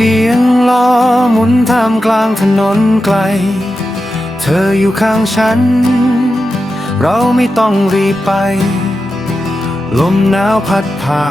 สียงล้อหมุนท่ามกลางถนนไกล เธออยู่ข้างฉัน เราไม่ต้องรีบไป ลมหนาวพัดผ่า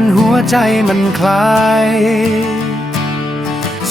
น หัวใจมันคลาย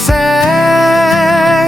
แส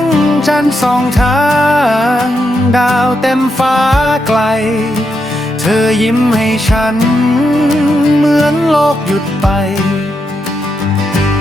งจันทร์ส่องทาง ดาวเต็มฟ้าไกล เธอยิ้มให้ฉัน เหมือนโลกหยุดไป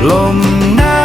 ลมหนา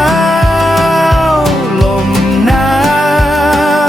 วลมหนา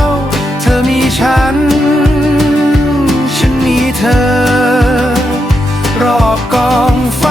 ว เธอมีฉัน ฉันมีเธอ รอบกองไฟ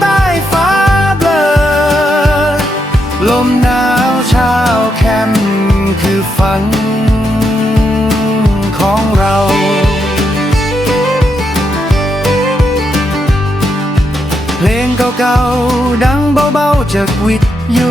ใต้ฟ้าเบลอ ลมหนาวเช้าแคมคือฝันของ งเก่าๆ ดังเบาๆ จากวิทยุ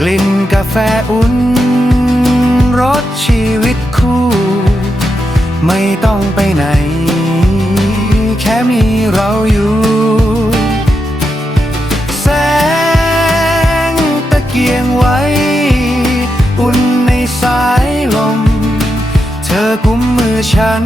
กลิ่นกาแฟอุ่นรสชีวิตคู่ ไม่ต้องไปไหน แค่มีเราอยู่ แสงตะเกียงไว้ อุ่นในสายลม เธอกุมมือฉัน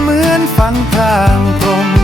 เหมือนฝันทางพรม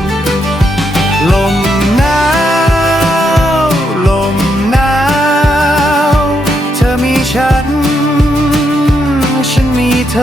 อ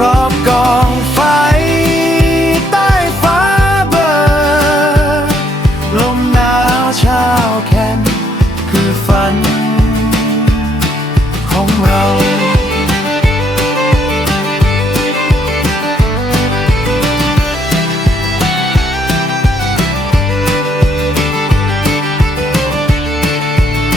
รอบกองไฟ ใต้ฟ้าเบอร์ลมหนาวเช้าแค้นคือฝัน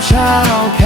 child